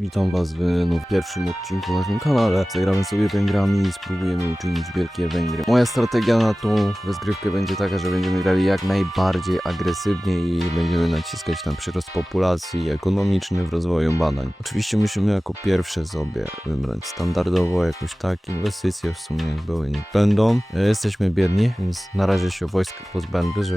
Witam Was w no, pierwszym odcinku na tym kanale. Zagramy sobie Węgrami i spróbujemy uczynić Wielkie Węgry. Moja strategia na tą rozgrywkę będzie taka, że będziemy grali jak najbardziej agresywnie i będziemy naciskać na przyrost populacji ekonomiczny w rozwoju badań. Oczywiście musimy jako pierwsze sobie wybrać standardowo jakoś tak. Inwestycje w sumie były nie będą. E, Jesteśmy biedni, więc na razie się wojska pozbędę, że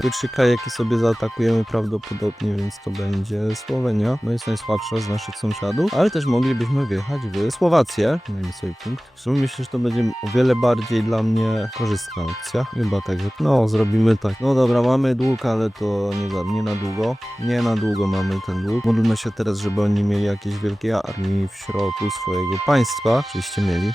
trzy krajaki sobie zaatakujemy prawdopodobnie, więc to będzie Słowenia. No jest najsłabsza z naszych sąsiadów, ale też moglibyśmy wjechać w Słowację. Dajmy sobie punkt. W sumie myślę, że to będzie o wiele bardziej dla mnie korzystna opcja. Chyba tak, że no zrobimy tak. No dobra, mamy dług, ale to nie, za, nie na długo. Nie na długo mamy ten dług. Modlmy się teraz, żeby oni mieli jakieś wielkie armii w środku swojego państwa. Oczywiście mieli,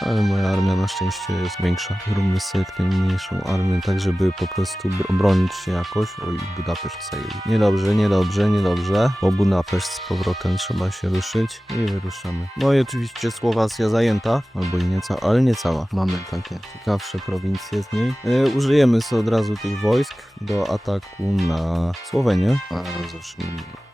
ale moja armia na szczęście jest większa. Zróbmy sobie tę mniejszą armię, tak żeby po prostu br- obronić się jakoś. Oj, Budapeszt zajęli. Niedobrze, niedobrze, niedobrze. Po Budapeszt z powrotem trzeba się ruszyć i wyruszamy. No i oczywiście Słowacja zajęta, albo i nie cała, ale nie cała. Mamy takie ciekawsze prowincje z niej. E, użyjemy sobie od razu tych wojsk do ataku na Słowenię. A zacznijmy.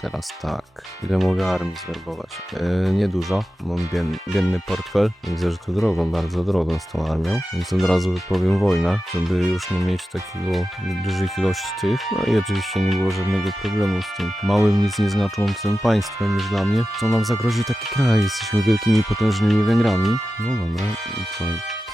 Teraz tak. Ile mogę armii zwerbować? E, niedużo. Mam bien, biedny portfel. Widzę, że to drogą, bardzo drogą z tą armią. Więc od razu wypowiem wojnę, żeby już nie mieć takiego dużych ilości tych. No i oczywiście nie było żadnego problemu z tym małym, nic nieznaczącym państwem już dla mnie. Co nam zagrozi taki kraj? Jesteśmy wielkimi, potężnymi Węgrami. No dobra, i co?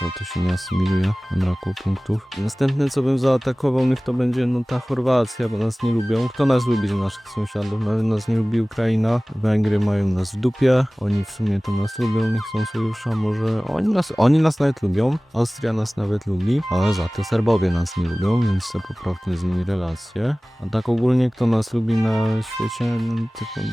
Co to się nie asymiluje? Brakło punktów. Następne co bym zaatakował, niech to będzie no ta Chorwacja, bo nas nie lubią. Kto nas lubi z naszych sąsiadów? Nawet nas nie lubi Ukraina. Węgry mają nas w dupie. Oni w sumie to nas lubią, nie chcą sojusza. Może oni nas, oni nas nawet lubią. Austria nas nawet lubi, ale za to Serbowie nas nie lubią, więc to poprawmy z nimi relacje. A tak ogólnie kto nas lubi na świecie? No, tylko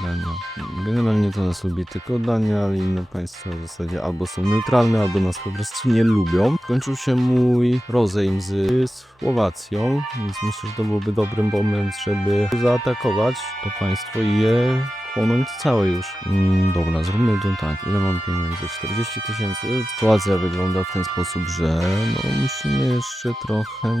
Dania. Generalnie to nas lubi tylko Dania, ale inne państwa w zasadzie albo są neutralne, albo nas po prostu nie lubią. Skończył się mój rozejm z Słowacją, więc myślę, że to byłby dobry moment, żeby zaatakować to państwo i je chłonąć całe już. Mm, dobra, zróbmy to tak. Ile mam pieniędzy? 40 tysięcy. Sytuacja wygląda w ten sposób, że no musimy jeszcze trochę...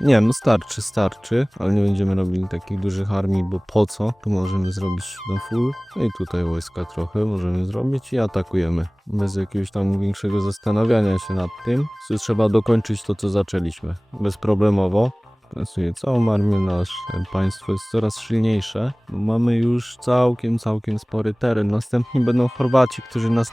Nie, no starczy, starczy, ale nie będziemy robili takich dużych armii, bo po co? Tu możemy zrobić na full. No i tutaj wojska trochę możemy zrobić i atakujemy. Bez jakiegoś tam większego zastanawiania się nad tym. Trzeba dokończyć to, co zaczęliśmy. Bezproblemowo. Pracuje całą armię, nasze państwo jest coraz silniejsze. Mamy już całkiem, całkiem spory teren. Następni będą Chorwaci, którzy nas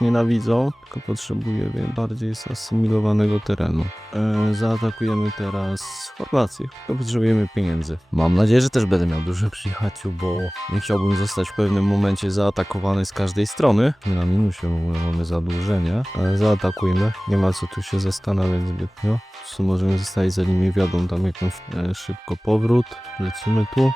nienawidzą, tylko potrzebujemy bardziej zasymilowanego terenu. E, zaatakujemy teraz Chorwację, tylko potrzebujemy pieniędzy. Mam nadzieję, że też będę miał dużo przyjaciół, bo nie chciałbym zostać w pewnym momencie zaatakowany z każdej strony. My na minusie mamy zadłużenie, ale zaatakujmy. Nie ma co tu się zastanawiać zbytnio. Prostu możemy zostać za nimi wiadą tam jakąś e, szybko powrót. Lecimy tu.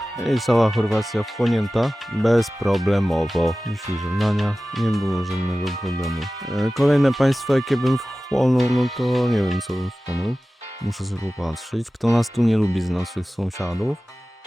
I cała Chorwacja wchłonięta bezproblemowo. Myślę, że Nania nie było żadnego problemu. E, kolejne państwo, jakie bym wchłonął, no to nie wiem co bym wchłonął. Muszę sobie popatrzeć. Kto nas tu nie lubi z naszych sąsiadów?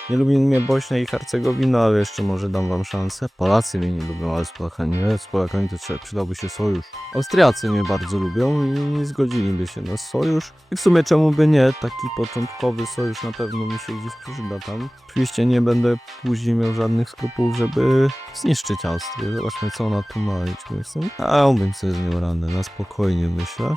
Nie lubi mnie Bośnia i Hercegowina, ale jeszcze może dam wam szansę. Polacy mnie nie lubią, ale z Polakami nie. Z Polakami to trzeba, przydałby się sojusz. Austriacy mnie bardzo lubią i zgodziliby się na sojusz. I w sumie czemu by nie? Taki początkowy sojusz na pewno mi się gdzieś przyda tam. Oczywiście nie będę później miał żadnych skrupułów, żeby zniszczyć Austrię. Zobaczmy co ona tu ma. czego jestem. A bym sobie z nią ranę, na spokojnie myślę.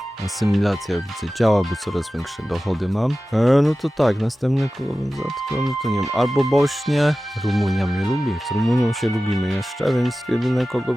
Asymilacja widzę działa, bo coraz większe dochody mam. E, no to tak, następny zatknął, no to nie wiem, albo Bośnię. Rumunia mnie lubi. Z Rumunią się lubimy jeszcze, więc jedyne kogo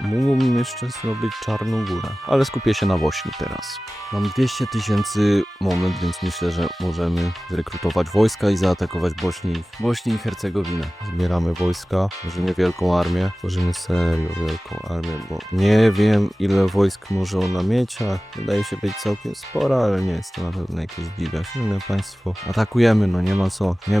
mógłbym jeszcze zrobić Czarną Górę. Ale skupię się na Bośni teraz. Mam 200 tysięcy moment, więc myślę, że możemy zrekrutować wojska i zaatakować Bośnię i, Bośnię i Hercegowinę. Zbieramy wojska, tworzymy wielką armię, tworzymy serio wielką armię, bo nie wiem ile wojsk może ona mieć, a wydaje się być całkiem spora, ale nie jest to na pewno jakieś giga. Silne państwo. Atakujemy, no nie ma co, nie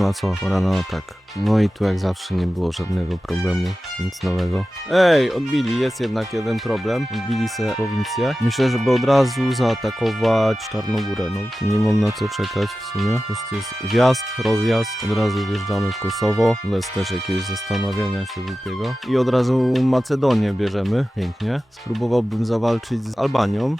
ma co, pora na atak. No i tu jak zawsze nie było żadnego problemu, nic nowego. Ej, odbili, jest jednak jeden problem. Odbili se prowincję. Myślę, żeby od razu zaatakować Czarnogórę. No, nie mam na co czekać w sumie. Po prostu jest wjazd, rozjazd. Od razu wjeżdżamy w Kosowo, bez też jakiegoś zastanawiania się głupiego. I od razu Macedonię bierzemy. Pięknie. Spróbowałbym zawalczyć z Albanią,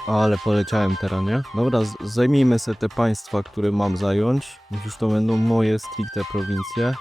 ale poleciałem teraz, nie? Dobra, zajmijmy sobie te państwa, które mam zająć. Już to będą moje stricte prowincje.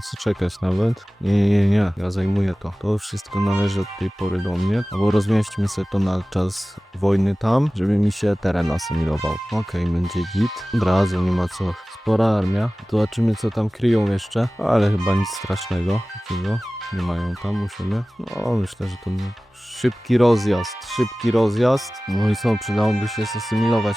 Co czekać nawet. Nie, nie, nie, ja zajmuję to. To wszystko należy od tej pory do mnie. Albo rozmieśćmy sobie to na czas wojny tam, żeby mi się teren asymilował. Okej, będzie git. Od razu nie ma co. Spora armia. Zobaczymy co tam kryją jeszcze. Ale chyba nic strasznego takiego. Nie mają tam, musimy. No, myślę, że to nie- szybki rozjazd, szybki rozjazd. No i co, przydałoby się zasymilować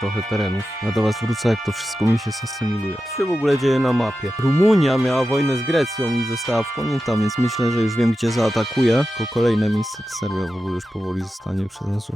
trochę terenów. Was wrócę, jak to wszystko mi się zasymiluje. Co się w ogóle dzieje na mapie? Rumunia miała wojnę z Grecją i została wchłonięta, więc myślę, że już wiem, gdzie zaatakuje. Tylko kolejne miejsce Serbia w ogóle już powoli zostanie przez nas.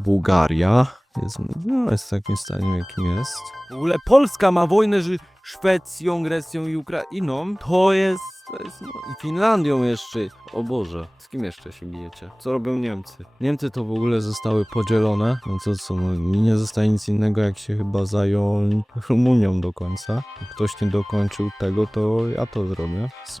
Bułgaria. Jest, no, jest w takim stanie, jakim jest. W ogóle Polska ma wojnę z Szwecją, Grecją i Ukrainą. To jest, to jest no, i Finlandią jeszcze. O Boże, z kim jeszcze się bijecie? Co robią Niemcy? Niemcy to w ogóle zostały podzielone. No to co, no, mi nie zostaje nic innego, jak się chyba zająć Rumunią do końca. Jak ktoś nie dokończył tego, to ja to zrobię. Z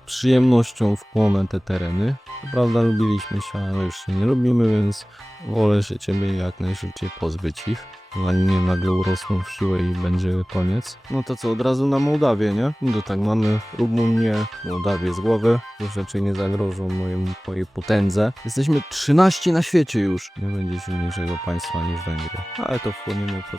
przyjemnością wchłonę te tereny. Co prawda lubiliśmy się, ale już się nie lubimy, więc wolę się ciebie jak najszybciej pozbyć ich. Zanim nie nagle urosną w siłę i będzie koniec. No to co, od razu na Mołdawię, nie? No tak, mamy Rumunię, Mołdawię z głowy. Już raczej nie zagrożą mojemu, mojej potędze. Jesteśmy 13 na świecie już. Nie będzie silniejszego państwa niż Węgry. Ale to wchłoniemy po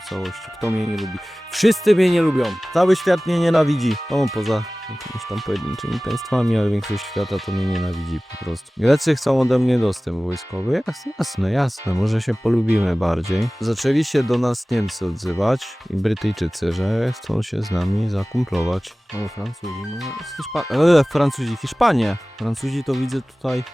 całości. Kto mnie nie lubi? Wszyscy mnie nie lubią. Cały świat mnie nienawidzi. O, poza jakimiś tam pojedynczymi państwami, ale większość świata to mnie nienawidzi po prostu. Grecy chcą ode mnie dostęp wojskowy. Jasne, jasne. Może się polubimy bardziej. Zaczęli się do nas Niemcy odzywać i Brytyjczycy, że chcą się z nami zakumplować. O, Francuzi, no z Hiszpa... E, Francuzi, Hiszpanie. Francuzi to widzę tutaj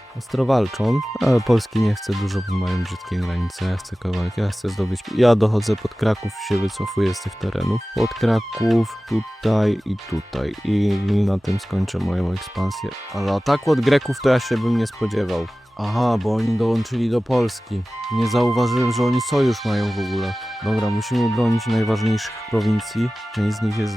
ostro walczą, ale Polski nie chcę dużo, bo mają brzydkie granice. Ja chcę kawałek, ja chcę zdobyć. Ja dochodzę pod Kraków się wycofuję z tych terenów. Pod Kraków, tutaj i tutaj. I na tym skończę moją ekspansję. Ale ataku od Greków to ja się bym nie spodziewał. Aha, bo oni dołączyli do Polski. Nie zauważyłem, że oni sojusz mają w ogóle. Dobra, musimy bronić najważniejszych prowincji. Część z nich jest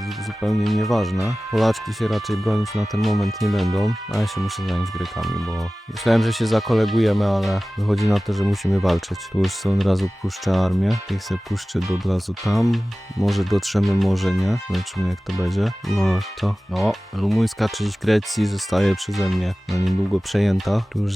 zupełnie nieważna. Polaczki się raczej bronić na ten moment nie będą, a ja się muszę zająć Grekami, bo myślałem, że się zakolegujemy, ale wychodzi na to, że musimy walczyć. Tu już sobie od razu puszczę armię. Niech se puszczę od razu tam. Może dotrzemy, może nie. Zobaczymy jak to będzie. No to... No, rumuńska część Grecji zostaje przeze mnie na niedługo przejęta. Tu już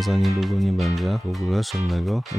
za niedługo nie będzie. W ogóle żadnego. I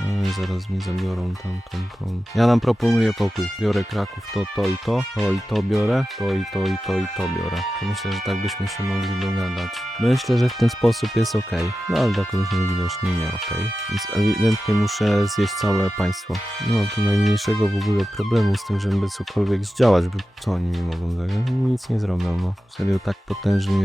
no, zaraz mi zabiorą tam, tą, tą. Ja nam proponuję pokój. Biorę Kraków, to, to i to. To i to biorę. To i to i to i to biorę. Myślę, że tak byśmy się mogli dogadać. Myślę, że w ten sposób jest ok. No ale tak różnie widocznie nie ok. Więc ewidentnie muszę zjeść całe państwo. No to najmniejszego w ogóle problemu z tym, żeby cokolwiek zdziałać, bo co oni mi mogą zrobić? Nic nie zrobią, no. Serio tak potężny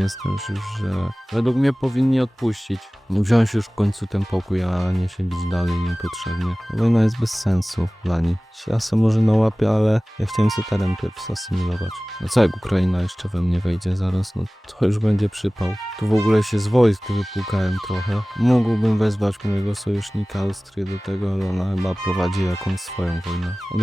jestem już, że według mnie powinni odpuścić. Wziąć już w końcu ten pokój, a nie się bić dalej niepotrzebnie. Wojna jest bez sensu dla nich. Se może na łapie, ale ja chciałem sobie teren pierw asymilować. No co jak Ukraina jeszcze we mnie wejdzie zaraz, no to już będzie przypał. Tu w ogóle się z wojsk wypłukałem trochę. Mógłbym wezwać mojego sojusznika Austrię do tego, ale ona chyba prowadzi jakąś swoją wojnę. Od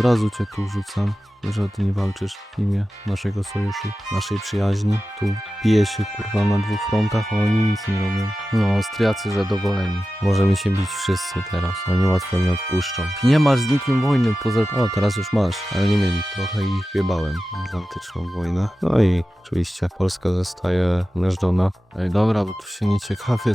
razu cię tu rzucam że ty nie walczysz w imię naszego sojuszu, naszej przyjaźni. Tu bije się kurwa na dwóch frontach, oni nic nie robią. No, Austriacy zadowoleni. Możemy się bić wszyscy teraz, oni łatwo nie odpuszczą. Nie masz z nikim wojny poza... O, teraz już masz, ale nie mieli. Trochę ich wiebałem z antyczną wojnę. No i oczywiście Polska zostaje miażdżona. Ej, dobra, bo tu się nieciekawie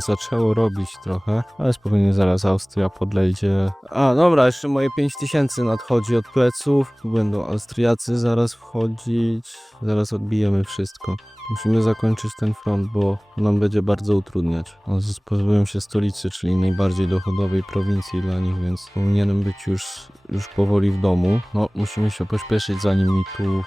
zaczęło robić trochę, ale spokojnie zaraz Austria podlejdzie. A, dobra, jeszcze moje 5000 nadchodzi od pleców. Tu będą Austriacy zaraz wchodzić. Zaraz odbijemy wszystko. Musimy zakończyć ten front, bo nam będzie bardzo utrudniać. No, Pozbyłem się stolicy, czyli najbardziej dochodowej prowincji dla nich, więc powinienem być już, już powoli w domu. No, musimy się pośpieszyć, zanim mi tu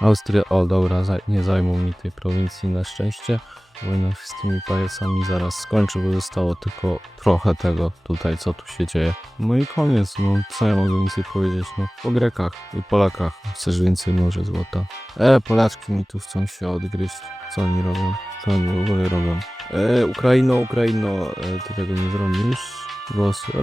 Austria... O, dobra, nie zajmą mi tej prowincji na szczęście. Wojna z tymi pajacami zaraz skończy, bo zostało tylko trochę tego tutaj, co tu się dzieje. No i koniec, no co ja mogę więcej powiedzieć, no o Grekach i Polakach. Chcesz więcej może złota? E, Polaczki mi tu chcą się odgryźć. Co oni robią? Co oni w ogóle robią? E, Ukraino, Ukraino, e, ty tego nie zrobisz? Rosja,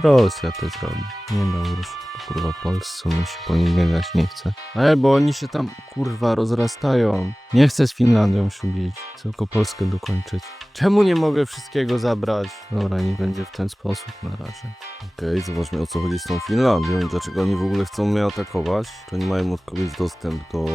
Rosja to zrobi. Nie Białoruś. Kurwa, Polsce mi się po nich biegać nie chce. E, bo oni się tam, kurwa, rozrastają. Nie chcę z Finlandią się bić, tylko Polskę dokończyć. Czemu nie mogę wszystkiego zabrać? Dobra, nie będzie w ten sposób na razie. Okej, zobaczmy o co chodzi z tą Finlandią i dlaczego oni w ogóle chcą mnie atakować. Czy oni mają od kogoś dostęp do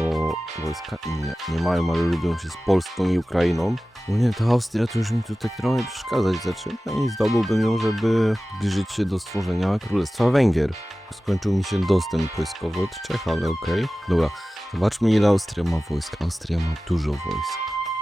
wojska? Nie, nie mają, ale lubią się z Polską i Ukrainą. No nie, ta Austria to już mi tutaj trochę przeszkadzać zaczyna i zdobyłbym ją, żeby zbliżyć się do stworzenia Królestwa Węgier. Skończył mi się dostęp wojskowy od Czech, ale okej. Dobra, zobaczmy ile Austria ma wojsk. Austria ma dużo wojsk.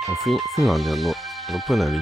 O, fin Finlandia, no, no płynęli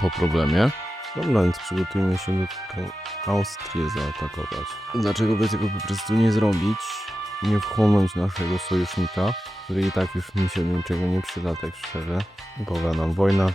po problemie. Dobra, więc przygotujmy się do tego Austrię zaatakować. Dlaczego by tego po prostu nie zrobić? Nie wchłonąć naszego sojusznika, który i tak już mi się do niczego nie przyda, tak szczerze. Powiadam, wojna.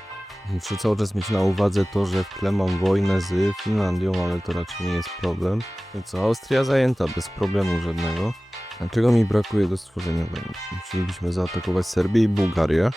Muszę cały czas mieć na uwadze to, że w tle mam wojnę z Finlandią, ale to raczej nie jest problem. I co, Austria zajęta, bez problemu żadnego. A czego mi brakuje do stworzenia Węgier? Musielibyśmy zaatakować Serbię i Bułgarię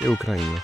i Ukrainę.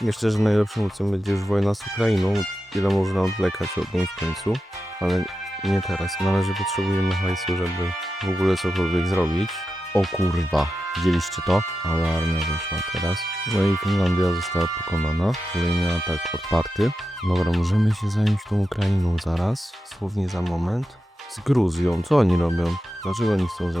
Myślę, że najlepszą opcją będzie już wojna z Ukrainą, ile można odwlekać od niej w końcu, ale nie teraz. Na razie potrzebujemy hajsu, żeby w ogóle cokolwiek zrobić. O kurwa, widzieliście to? Ale armia weszła teraz. No i Finlandia została pokonana. Kolejny atak odparty. Dobra, możemy się zająć tą Ukrainą zaraz, słownie za moment. Z Gruzją, co oni robią? Dlaczego oni chcą ze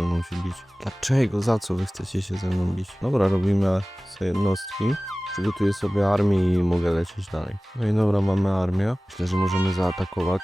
mną się bić? Dlaczego? Za co wy chcecie się ze mną bić? Dobra, robimy sobie jednostki. Przygotuję sobie armię i mogę lecieć dalej. No i dobra, mamy armię. Myślę, że możemy zaatakować.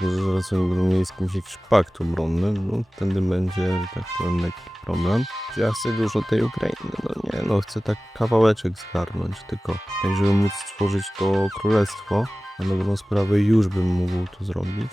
Bo zaraz oni będą mieli z kimś jakiś pakt obronny. No, wtedy będzie, tak powiem, lekki problem. Ja chcę dużo tej Ukrainy? No nie, no chcę tak kawałeczek zgarnąć tylko. Tak, żeby móc stworzyć to królestwo. Na dobrą sprawę już bym mógł to zrobić.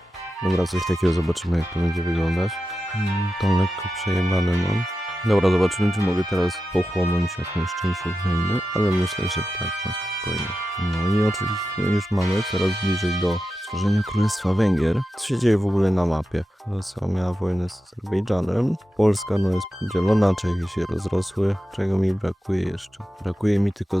Dobra, coś takiego zobaczymy, jak to będzie wyglądać. Mm, To lekko przejebane mam. Dobra, zobaczymy, czy mogę teraz pochłonąć jakąś część Ukrainy, ale myślę, że tak, na spokojnie. No i oczywiście już mamy coraz bliżej do stworzenia Królestwa Węgier. Co się dzieje w ogóle na mapie? Rosja miała wojnę z Azerbejdżanem, Polska no jest podzielona, Czechy się rozrosły. Czego mi brakuje jeszcze? Brakuje mi tylko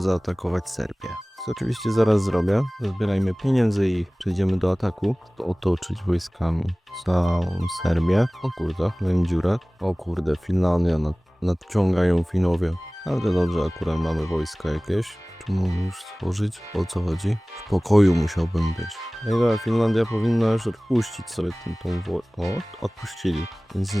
zaatakować Serbię. Co oczywiście zaraz zrobię. Zbierajmy pieniędzy i przejdziemy do ataku. To otoczyć wojskami całą Serbię. O kurde, miałem dziurę. O kurde, Finlandia nad, nadciągają Finowie. Ale to dobrze, akurat mamy wojska jakieś. Czy mogę już stworzyć? O co chodzi? W pokoju musiałbym być. No i dobra, Finlandia powinna już odpuścić sobie tą, tą wojnę. O, odpuścili. Więc nie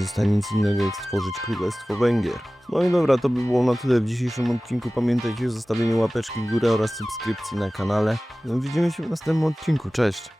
zostanie nic innego jak stworzyć Królestwo Węgier. No i dobra, to by było na tyle w dzisiejszym odcinku. Pamiętajcie o zostawieniu łapeczki w górę oraz subskrypcji na kanale. No, widzimy się w następnym odcinku. Cześć!